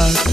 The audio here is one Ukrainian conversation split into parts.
лісах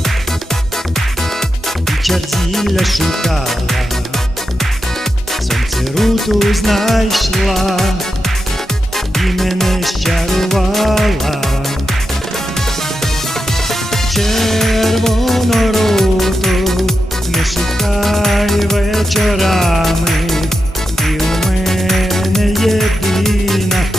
і чардзілля шукала, сонце руту знайшла і мене щарувала.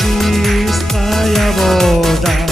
Чистая вода,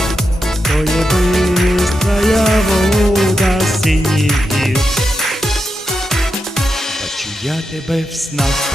то є бистрая вода гір. Бачу я тебе в снах,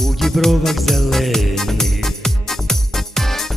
у дібровах зелених,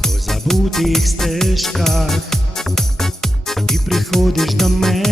по забутих стежках, і приходиш до мене,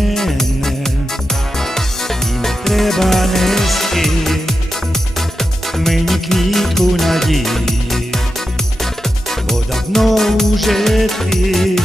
ти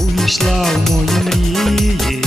увійшла в мої мрії.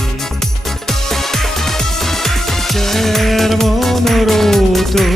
Червону руту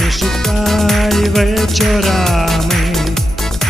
не шукай вечорами,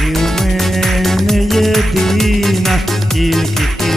і у мене єдина тільки ти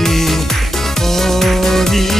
повір,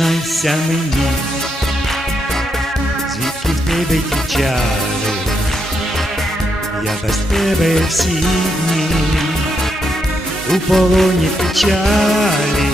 Признайся мені, звідки в тебе ті чари, я без тебе всі дні у полоні печалі,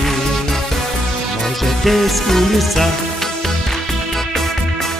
може десь у лісах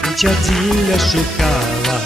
і чарділля шукала,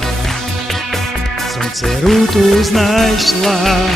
сонце руту знайшла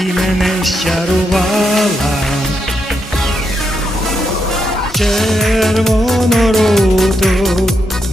і мене щарувала червону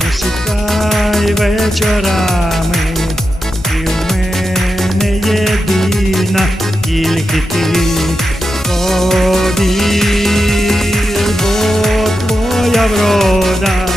не шукай вечорами, і в мене єдина тільки ти повір, бо твоя врода,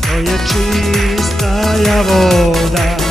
то чистая вода,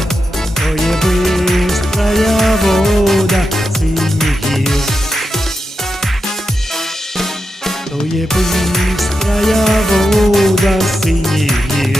то є бистрая вода синіх гір.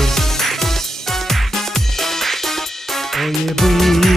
То є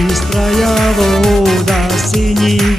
бистрая вода синіх